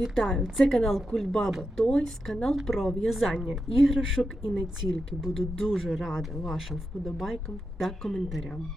Вітаю! Це канал Кульбаба Тойс, канал про в'язання іграшок і не тільки. Буду дуже рада вашим вподобайкам та коментарям.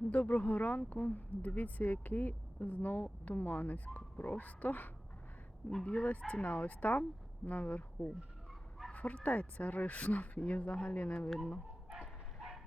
Доброго ранку. Дивіться, який знов туманисько. Просто біла стіна. Ось там наверху. Фортеця Ришнов, її взагалі не видно.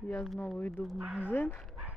Я знову йду в магазин.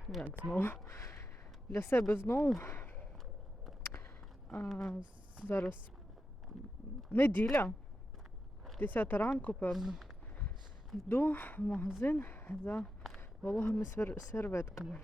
Як знову? Для себе знову. Зараз неділя. 10 ранку, певно. Йду в магазин за вологими серветками.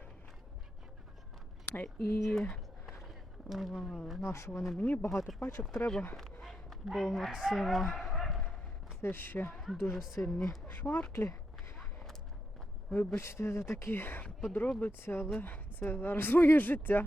І на що вони мені багато пачок треба, бо у Максима це ще дуже сильні шмарклі. Вибачте за такі подробиці, але це зараз моє життя,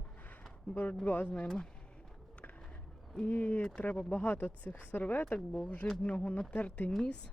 боротьба з ними. І треба багато цих серветок, бо вже в нього натертий ніс.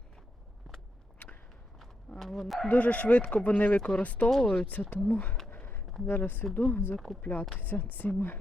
Дуже швидко вони використовуються, тому зараз іду закуплятися цими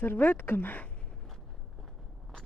серветками.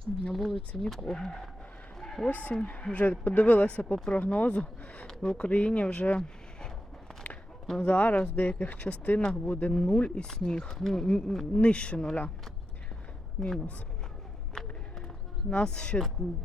На вулиці нікого. Осінь. Вже подивилася по прогнозу. В Україні вже зараз в деяких частинах буде нуль і сніг. Ну, нижче нуля. Мінус. У нас ще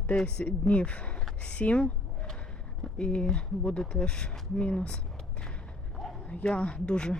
десь днів 7 і буде теж мінус. Я дуже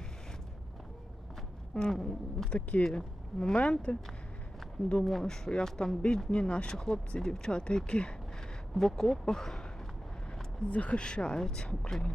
в такі моменти думаю, що як там бідні наші хлопці, дівчата, які в окопах захищають Україну.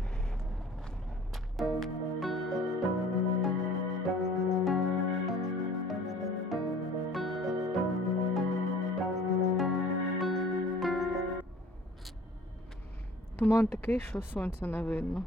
Туман такий, що сонця не видно.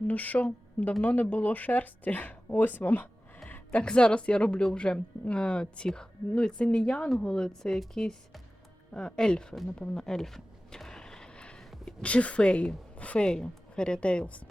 Ну що, давно не було шерсті. Ось вам. Так зараз я роблю вже е, цих. Ну, це не янголи, це якісь е, ельфи, напевно, ельфи. Чи феї. Феї. Fairy Tales.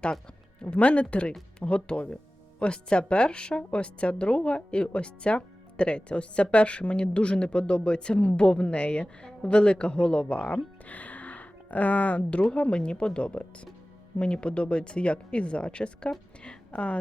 Так, в мене три готові. Ось ця перша, ось ця друга і ось ця третя. Ось ця перша мені дуже не подобається, бо в неї велика голова. А друга мені подобається. Мені подобається як і зачіска,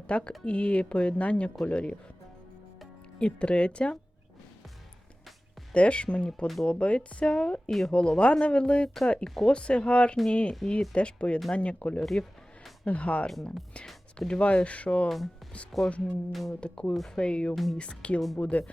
так і поєднання кольорів. І третя теж мені подобається. І голова невелика, і коси гарні, і теж поєднання кольорів гарне. Сподіваюся, що з кожною такою феєю мій скіл буде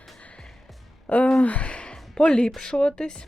е, поліпшуватись.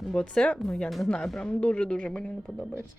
Бо це, ну я не знаю, прям дуже-дуже мені не подобається.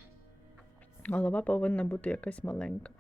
Голова повинна бути якась маленька.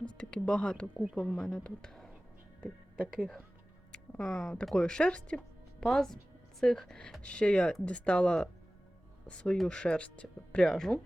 Ось таки багато купа в мене тут таких, а, такої шерсті, паз цих. Ще я дістала свою шерсть пряжу,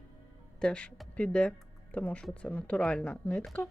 теж піде, тому що це натуральна нитка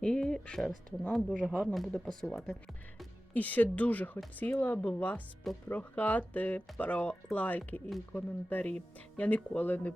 і шерсть. Вона дуже гарно буде пасувати. І ще дуже хотіла би вас попрохати про лайки і коментарі. Я ніколи не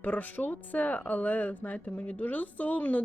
прошу це, але знаєте, мені дуже сумно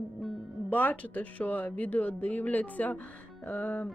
бачити, що відео дивляться, е,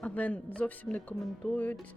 але зовсім не коментують.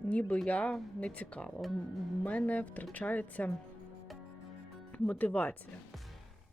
Ніби я не цікава. В мене втрачається мотивація.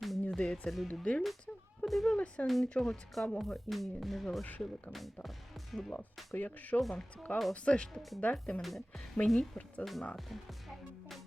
Мені здається, люди дивляться, подивилися нічого цікавого і не залишили коментар. Будь ласка, якщо вам цікаво, все ж таки дайте мене, мені про це знати.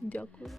Дякую.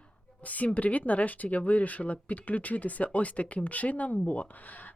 Всім привіт! Нарешті я вирішила підключитися ось таким чином, бо,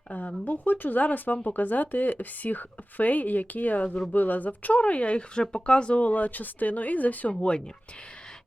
е, бо хочу зараз вам показати всіх фей, які я зробила завчора. Я їх вже показувала частину і за сьогодні.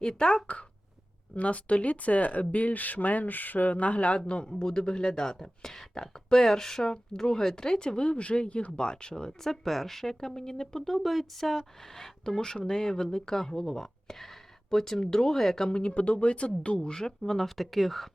І так, на столі це більш-менш наглядно буде виглядати. Так, перша, друга і третя, ви вже їх бачили. Це перша, яка мені не подобається, тому що в неї велика голова. Потім друга, яка мені подобається дуже, вона в таких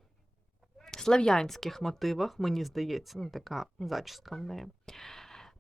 слав'янських мотивах, мені здається, ну така зачіска в неї.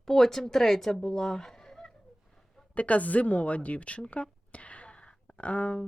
Потім третя була така зимова дівчинка а,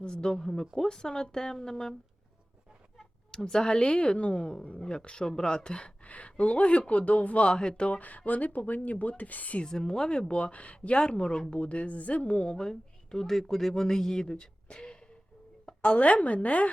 з довгими косами темними. Взагалі, ну, якщо брати логіку до уваги, то вони повинні бути всі зимові, бо ярмарок буде зимовий, туди, куди вони їдуть. Але мене,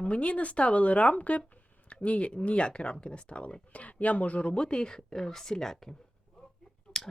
мені не ставили рамки, ні, ніякі рамки не ставили. Я можу робити їх е, всілякі.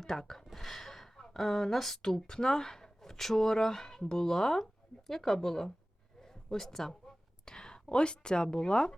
Так. Е, наступна вчора була. Яка була? Ось ця. Ось ця була.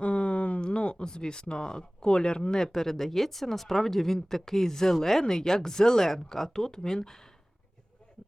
Ем, ну, звісно, колір не передається. Насправді він такий зелений, як зеленка. А тут він,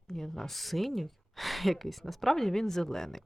не знаю, синій якийсь. Насправді він зелений.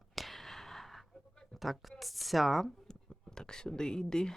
Так, ця. Так, сюди йди.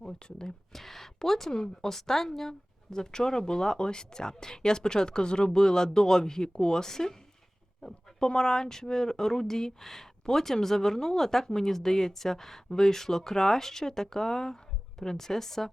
От сюди. Потім остання завчора була ось ця. Я спочатку зробила довгі коси помаранчеві руді, потім завернула, так мені здається, вийшло краще. Така принцеса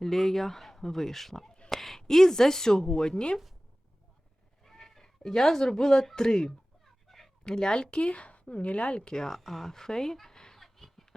Лея вийшла. І за сьогодні я зробила три ляльки, ну, не ляльки, а, феї,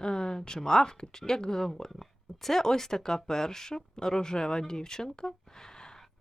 е, чи мавки, чи як завгодно. Це ось така перша рожева дівчинка.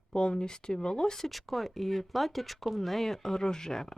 Повністю волосечко і платячко в неї рожеве.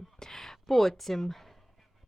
Потім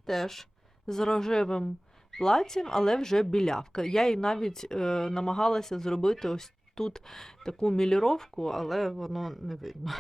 теж з рожевим платтям, але вже білявка. Я їй навіть е, намагалася зробити ось тут таку міліровку, але воно не видно.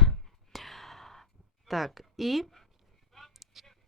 Так, і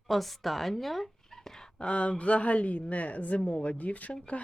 остання, е, взагалі не зимова дівчинка.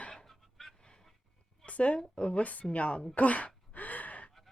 Це веснянка.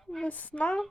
Весна,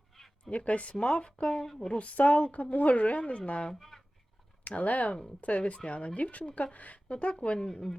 якась мавка, русалка, може, я не знаю. Але це весняна дівчинка. Ну так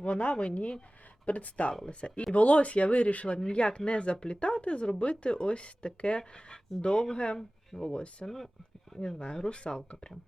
вона мені представилася. І волосся я вирішила ніяк не заплітати, зробити ось таке довге волосся. Ну, не знаю, русалка прям.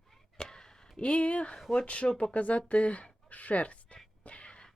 І хочу показати шерсть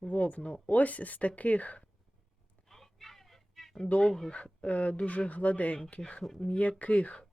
вовну. Ось з таких довгих, е, дуже гладеньких, м'яких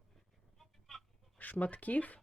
шматків,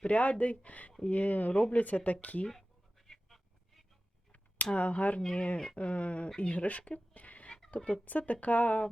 прядей, і робляться такі гарні е, іграшки. Тобто це така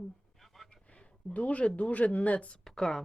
дуже-дуже нецупка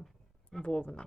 вовна.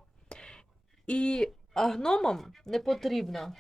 І гномам не потрібна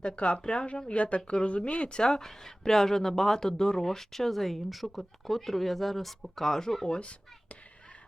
така пряжа. Я так розумію, ця пряжа набагато дорожча за іншу, котру я зараз покажу. Ось.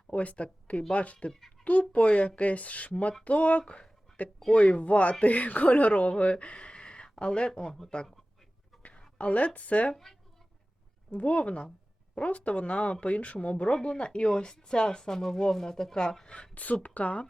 Ось такий, бачите, тупо якийсь шматок такої вати кольорової. Але, о, так. Але це вовна. Просто вона по-іншому оброблена. І ось ця саме вовна така цупка,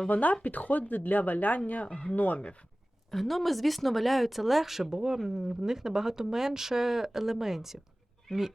вона підходить для валяння гномів. Гноми, звісно, валяються легше, бо в них набагато менше елементів,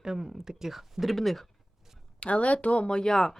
ем, таких дрібних. Але то моя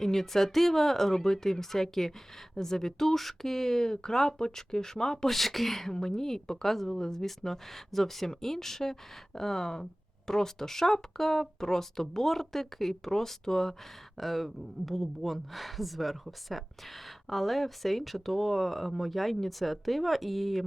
ініціатива робити їм всякі завітушки, крапочки, шмапочки. Мені показували, звісно, зовсім інше. Е, Просто шапка, просто бортик і просто е, булбон зверху. Все. Але все інше то е, моя ініціатива, і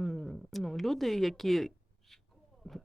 ну, люди, які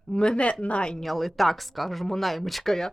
мене найняли, так скажемо, наймичка я.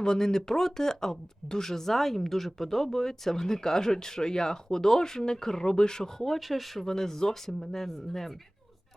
Вони не проти, а дуже за, їм дуже подобається. Вони кажуть, що я художник, роби, що хочеш. Вони зовсім мене не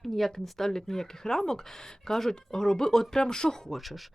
ніяк не ставлять ніяких рамок. Кажуть, роби от прям що хочеш.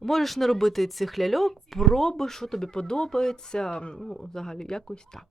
Можеш не робити цих ляльок, пробуй, що тобі подобається. Ну, взагалі, якось так.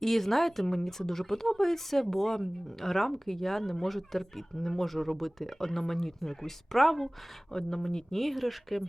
І знаєте, мені це дуже подобається, бо рамки я не можу терпіти. Не можу робити одноманітну якусь справу, одноманітні іграшки.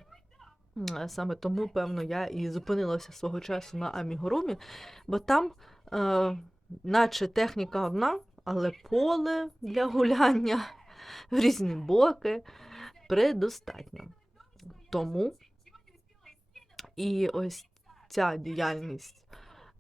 Саме тому, певно, я і зупинилася свого часу на амігурумі, бо там, е, наче техніка одна, але поле для гуляння в різні боки предостатньо. Тому і ось ця діяльність,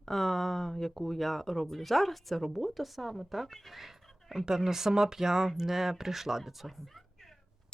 а, яку я роблю зараз, це робота саме, так? Певно, сама б я не прийшла до цього.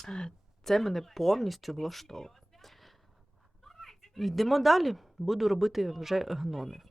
Е, Це мене повністю влаштовує. Йдемо далі, буду робити вже гномів.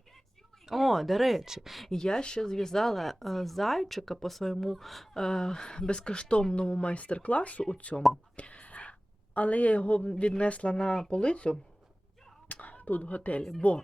О, до речі, я ще зв'язала е, зайчика по своєму е, безкоштовному майстер-класу у цьому. Але я його віднесла на полицю тут в готелі, бо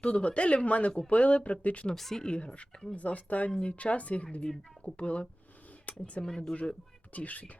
тут в готелі в мене купили практично всі іграшки. За останній час їх дві купили. І це мене дуже тішить.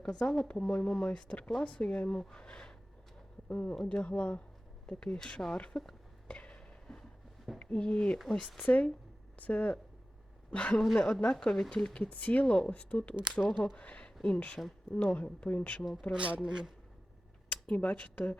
Казала, по моєму майстер-класу я йому е, одягла такий шарфик. І ось цей, це вони однакові, тільки ціло, ось тут у цього інше. Ноги по-іншому приладнені. І бачите,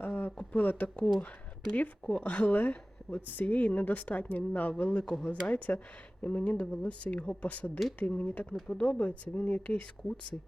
е, купила таку плівку, але от цієї недостатньо на великого зайця, і мені довелося його посадити, і мені так не подобається. Він якийсь куций,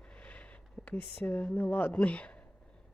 якийсь е, неладний.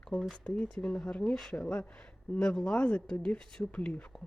Коли стоїть, він гарніший, але не влазить тоді в цю плівку.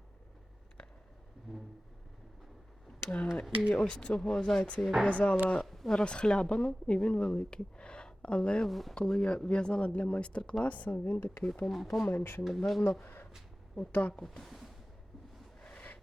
Е, І ось цього зайця я в'язала розхлябано, і він великий. Але коли я в'язала для майстер-класу, він такий пом- поменший. Напевно, отак от.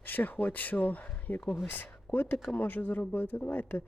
Ще хочу якогось котика може зробити. Давайте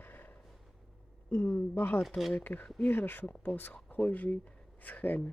багато яких іграшок по схожій схемі.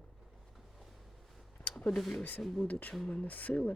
Подивлюся, будуть чи в мене сили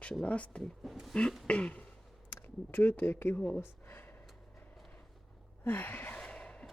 чи настрій. Чуєте, який голос?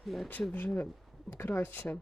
Наче вже краще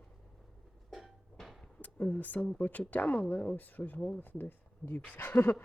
е, самопочуттям, але ось щось голос десь дівся.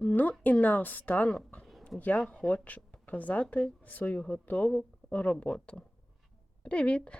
Ну і наостанок я хочу показати свою готову роботу. Привіт!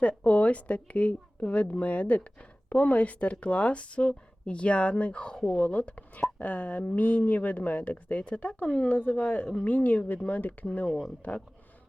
Це ось такий ведмедик по майстер-класу Яни Холод. Е, Міні-ведмедик. Здається, так він називає міні-ведмедик Неон. Так?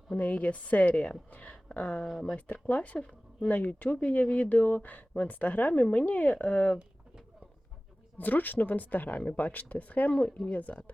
В неї є серія е, майстер-класів. На Ютубі є відео, в інстаграмі. Мені е, зручно в інстаграмі бачити схему і в'язати.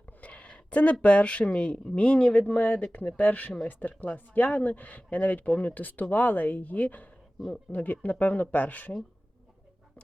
Це не перший мій міні-ведмедик, не перший майстер-клас Яни. Я навіть пам'ятаю, тестувала її, ну, напевно, перший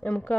МК.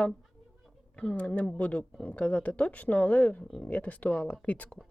Не буду казати точно, але я тестувала кицьку.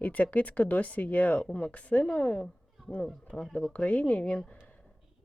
І ця кицька досі є у Максима, ну, правда, в Україні. Він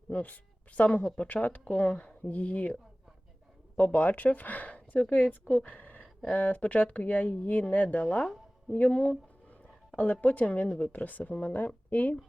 ну, з самого початку її побачив, цю кицьку. Е, Спочатку я її не дала йому, але потім він випросив мене. І,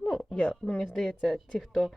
ну, я, мені здається, ті, хто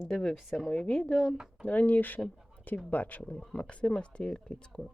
дивився моє відео раніше, ті бачили Максима з тією кицькою.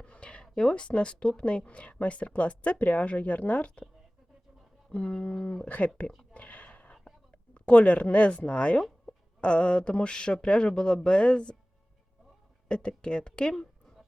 І ось наступний майстер-клас. Це пряжа Ярнард Хеппі. Колір не знаю, тому що пряжа була без етикетки.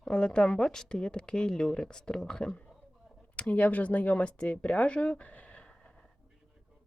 Але там, бачите, є такий люрекс трохи. Я вже знайома з цією пряжею.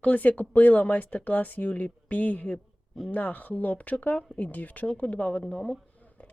Колись я купила майстер-клас Юлі Піги на хлопчика і дівчинку два в одному.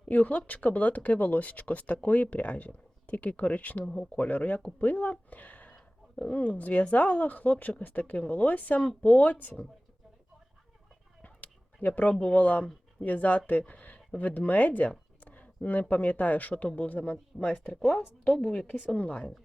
І у хлопчика було таке волосечко з такої пряжі, тільки коричневого кольору. Я купила, ну, зв'язала хлопчика з таким волоссям. Потім я пробувала в'язати ведмедя не пам'ятаю, що то був за ма- майстер-клас, то був якийсь онлайн.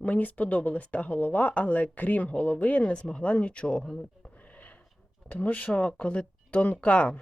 Мені сподобалась та голова, але крім голови я не змогла нічого. Тому що коли тонка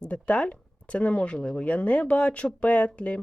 деталь, це неможливо. Я не бачу петлі.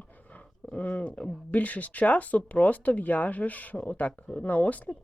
Більшість часу просто в'яжеш отак на осліп.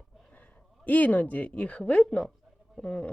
Іноді їх видно,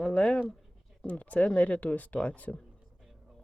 але ну, це не рятує ситуацію.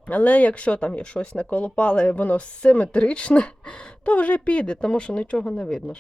Але якщо там є щось наколопало і воно симетричне, то вже піде, тому що нічого не видно.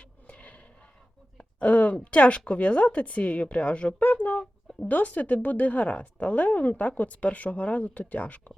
Е, тяжко в'язати цією пряжею, певно, досвід і буде гаразд, але так от з першого разу то тяжко.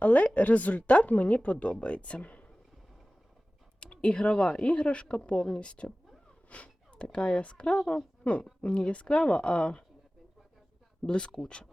Але результат мені подобається. Ігрова іграшка повністю. Така яскрава, ну, не яскрава, а блискуча.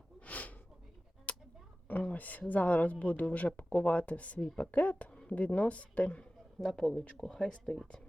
Ось, зараз буду вже пакувати свій пакет, відносити на поличку, хай стоїть.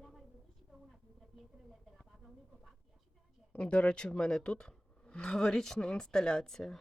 До речі, в мене тут новорічна інсталяція.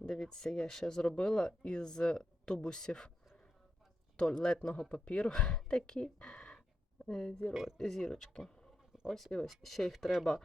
Дивіться, я ще зробила із тубусів туалетного папіру такі е, зірочки. Ось і ось. Ще їх треба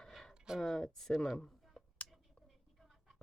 е, цими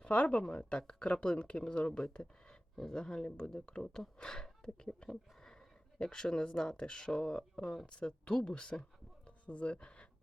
фарбами, так, краплинки їм зробити. І взагалі буде круто. Такі прям. Якщо не знати, що е, це тубуси з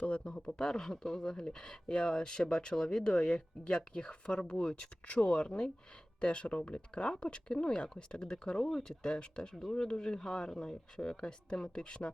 туалетного паперу, то взагалі. Я ще бачила відео, як, їх фарбують в чорний, теж роблять крапочки, ну якось так декорують, і теж, теж дуже-дуже гарно. Якщо якась тематична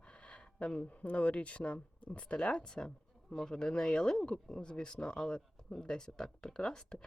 ем, новорічна інсталяція, може не на ялинку, звісно, але десь отак прикрасти,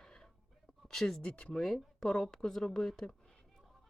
чи з дітьми поробку зробити.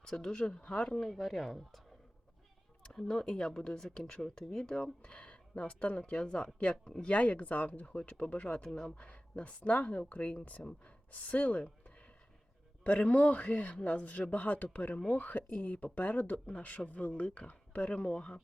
Це дуже гарний варіант. Ну і я буду закінчувати відео. Наостанок я, як, я, як завжди, хочу побажати нам наснаги українцям, сили, перемоги. У нас вже багато перемог, і попереду наша велика перемога.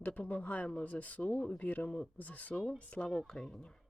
Допомагаємо ЗСУ, віримо в ЗСУ. Слава Україні!